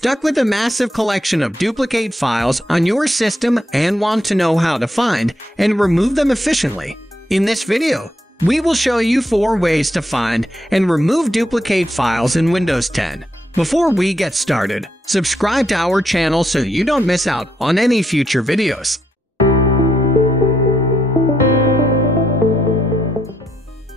stuck with a massive collection of duplicate files on your system and want to know how to find and remove them efficiently. In this video, we will show you 4 ways to find and remove duplicate files in Windows 10. Before we get started, subscribe to our channel so you don't miss out on any future videos.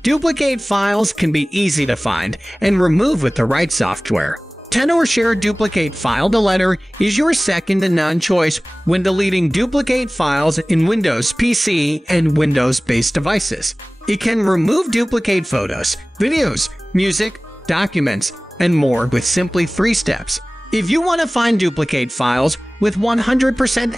Duplicate files can be easy to find and remove with the right software. Tenorshare Duplicate File Deleter is your second to none choice when deleting duplicate files in Windows PC and Windows-based devices. It can remove duplicate photos, videos, music, documents, and more with simply three steps. If you want to find duplicate files with 100%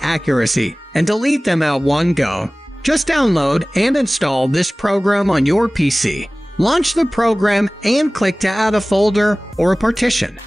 accuracy and delete them at one go, just download and install this program on your PC. Launch the program and click to add a folder or a partition.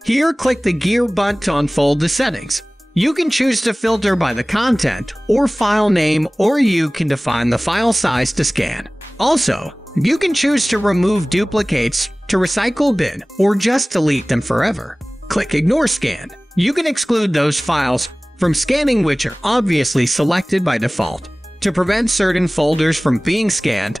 Here, click the gear button to unfold the settings. You can choose to filter by the content or file name or you can define the file size to scan. Also, you can choose to remove duplicates to recycle bin or just delete them forever. Click Ignore Scan. You can exclude those files from scanning which are obviously selected by default. To prevent certain folders from being scanned,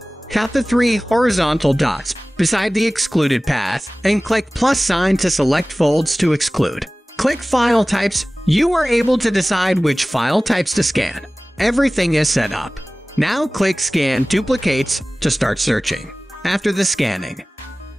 tap the three horizontal dots beside the excluded path and click plus sign to select folds to exclude. Click File Types. You are able to decide which file types to scan. Everything is set up. Now click Scan Duplicates to start searching. After the scanning,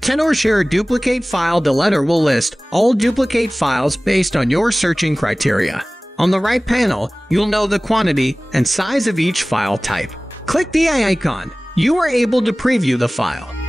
Tenorshare Duplicate File Deleter will list all duplicate files based on your searching criteria. On the right panel, you'll know the quantity and size of each file type. Click the eye icon. You are able to preview the file.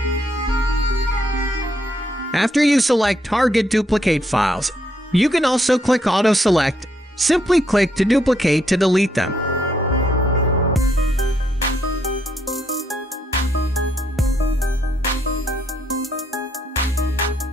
After you select Target Duplicate Files, you can also click Auto Select. Simply click to duplicate to delete them.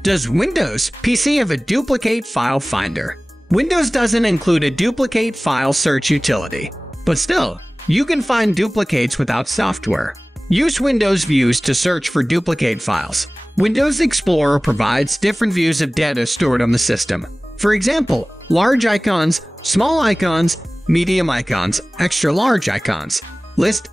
Does Windows PC have a duplicate file finder? Windows doesn't include a duplicate file search utility, but still, you can find duplicates without software. Use Windows Views to search for duplicate files. Windows Explorer provides different views of data stored on the system. For example, large icons, small icons, medium icons, extra large icons, list,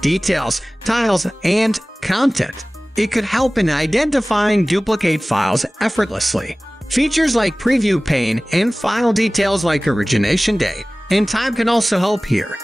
details, tiles, and content. It could help in identifying duplicate files effortlessly. Features like preview pane and file details like origination date and time can also help here.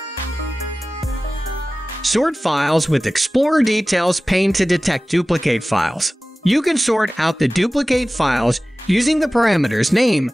Sort files with Explorer Details pane to detect duplicate files. You can sort out the duplicate files using the parameters name,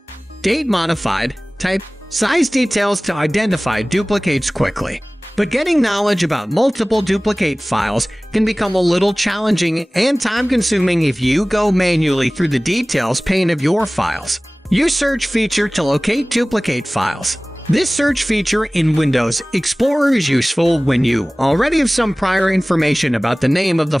date modified, type, size details to identify duplicates quickly. But getting knowledge about multiple duplicate files can become a little challenging and time-consuming if you go manually through the details pane of your files. Use Search feature to locate duplicate files. This search feature in Windows Explorer is useful when you already have some prior information about the name of the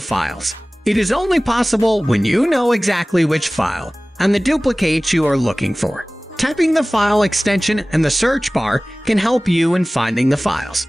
files. It is only possible when you know exactly which file and the duplicates you are looking for. Typing the file extension in the search bar can help you in finding the files.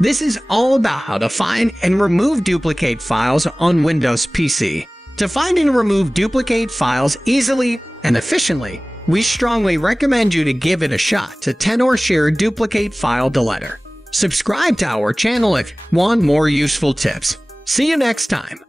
This is all about how to find and remove duplicate files on Windows PC. To find and remove duplicate files easily and efficiently, we strongly recommend you to give it a shot to Tenorshare Duplicate File Deleter. Subscribe to our channel if want more useful tips. See you next time.